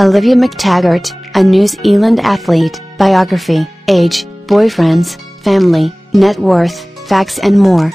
Olivia McTaggart, a New Zealand athlete, biography, age, boyfriends, family, net worth, facts and more.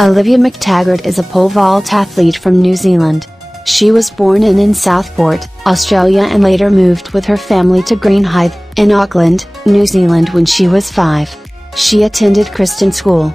Olivia McTaggart is a pole vault athlete from New Zealand. She was born in in Southport, Australia and later moved with her family to Greenhithe, in Auckland, New Zealand when she was five. She attended Kristin school.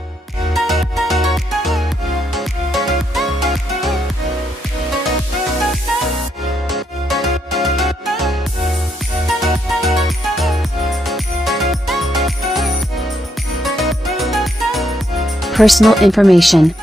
Personal information.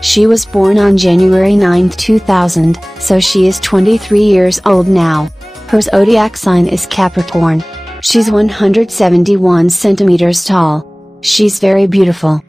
She was born on January 9, 2000, so she is 23 years old now. Her zodiac sign is Capricorn. She's 171 centimeters tall. She's very beautiful.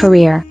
Career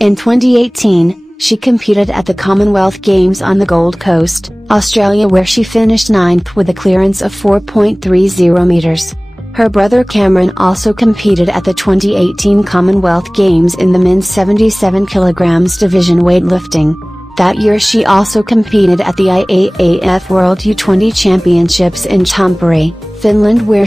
In 2018, she competed at the Commonwealth Games on the Gold Coast, Australia where she finished ninth with a clearance of 4.30 meters. Her brother Cameron also competed at the 2018 Commonwealth Games in the men's 77 kg division weightlifting. That year she also competed at the IAAF World U20 Championships in Tampere, Finland where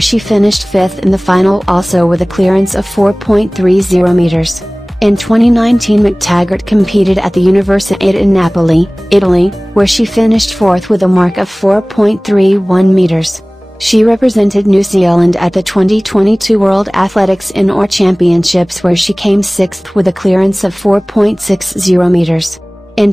she finished 5th in the final also with a clearance of 4.30 meters. In 2019 McTaggart competed at the Universiade in Napoli, Italy, where she finished fourth with a mark of 4.31 meters. She represented New Zealand at the 2022 World Athletics Indoor Championships where she came sixth with a clearance of 4.60 meters. In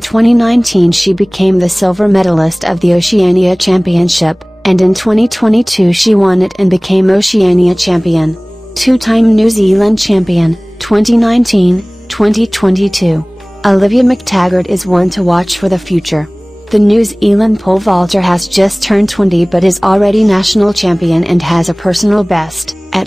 2019 she became the silver medalist of the Oceania Championship, and in 2022 she won it and became Oceania champion. Two-time New Zealand champion, 2019, 2022. Olivia McTaggart is one to watch for the future. The New Zealand pole vaulter has just turned 20 but is already national champion and has a personal best, at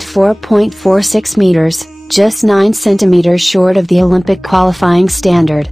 4.46 meters, just 9 centimeters short of the Olympic qualifying standard.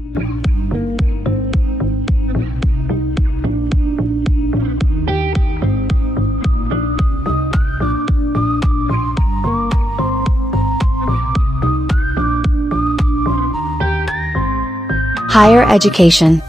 Higher education.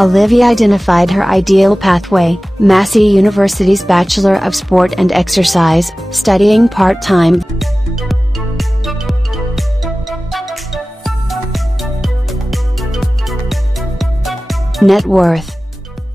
Olivia identified her ideal pathway, Massey University's Bachelor of Sport and Exercise, studying part-time. Net worth.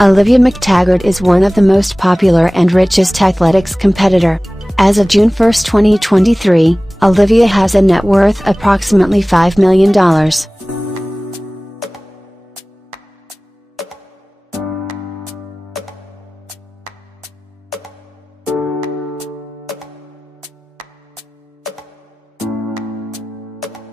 Olivia McTaggart is one of the most popular and richest athletics competitor. As of June 1, 2023, Olivia has a net worth approximately $5 million.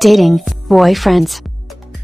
Dating, boyfriends.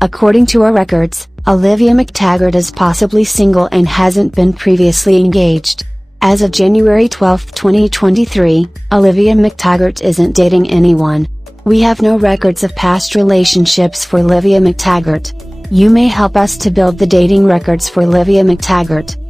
According to our records, Olivia McTaggart is possibly single and hasn't been previously engaged. As of January 12, 2023, Olivia McTaggart isn't dating anyone. We have no records of past relationships for Olivia McTaggart. You may help us to build the dating records for Olivia McTaggart.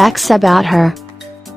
Facts about her.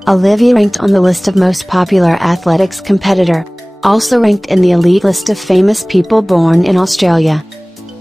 Olivia ranked on the list of most popular athletics competitor. Also ranked in the elite list of famous people born in Australia.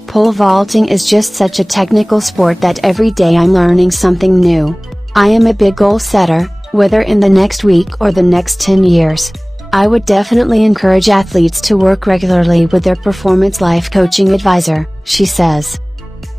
Pole vaulting is just such a technical sport that every day I'm learning something new. I am a big goal setter, whether in the next week or the next 10 years. I would definitely encourage athletes to work regularly with their performance life coaching advisor, she says.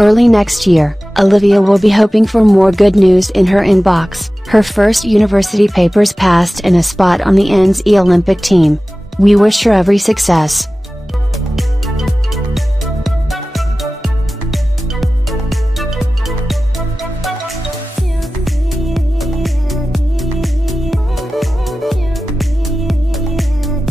Early next year, Olivia will be hoping for more good news in her inbox. Her first university papers passed and a spot on the NZ Olympic team. We wish her every success.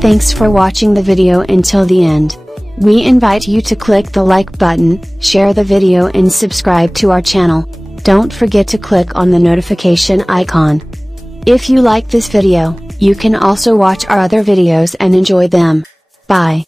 Thanks for watching the video until the end. We invite you to click the like button, share the video and subscribe to our channel. Don't forget to click on the notification icon. If you like this video, you can also watch our other videos and enjoy them. Bye.